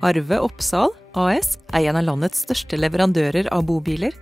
Arve Oppsal AS er en av landets største leverandører av bobiler.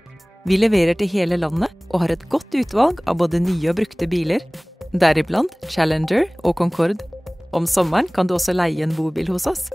Vi leverer til hele landet og har et godt utvalg av både nye og brukte biler, deriblant Challenger og Concorde. Om sommeren kan du også leie en bobil hos oss.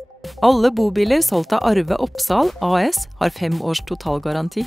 Alle bobiler solgt av Arve Oppsal AS har fem års totalgaranti.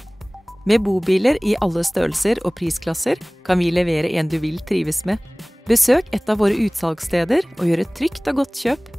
Med bobiler i alle størrelser og prisklasser kan vi levere en du vil trives med. Besøk et av våre utsalgssteder og gjør et trygt og godt kjøp.